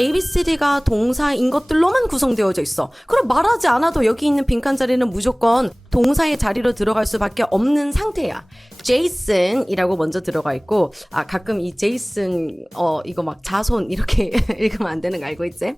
ABCD가 동사인 것들로만 구성되어져 있어. 그럼 말하지 않아도 여기 있는 빈칸 자리는 무조건 동사의 자리로 들어갈 수밖에 없는 상태야. 제이슨이라고 먼저 들어가 있고, 아, 가끔 이 제이슨, 어, 이거 막 자손 이렇게 읽으면 안 되는 거 알고 있지?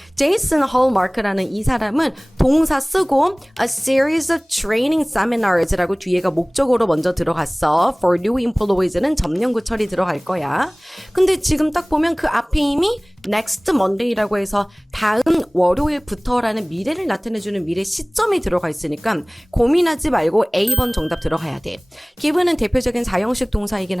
제이슨 홀마크라는 이 사람은 동사 쓰고 a series of training seminars라고 뒤에가 목적으로 먼저 들어갔어. For new employees는 점령구 처리 들어갈 거야. 근데 지금 딱 보면 그 앞에 이미 next Monday라고 해서 다음 월요일부터라는 미래를 나타내주는 미래 시점이 들어가 있으니까 고민하지 말고 A번 정답 들어가야 돼. given은 대표적인 사형식 동사이긴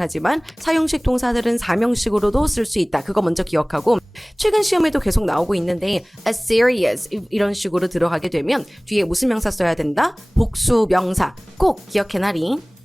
하지만 사형식 동사들은 사명식으로도 쓸 수 있다. 그거 먼저 기억하고 최근 시험에도 계속 나오고 있는데 a serious 이- 이런 식으로 들어가게 되면 뒤에 무슨 명사 써야 된다? 복수 명사 꼭 기억해놔리.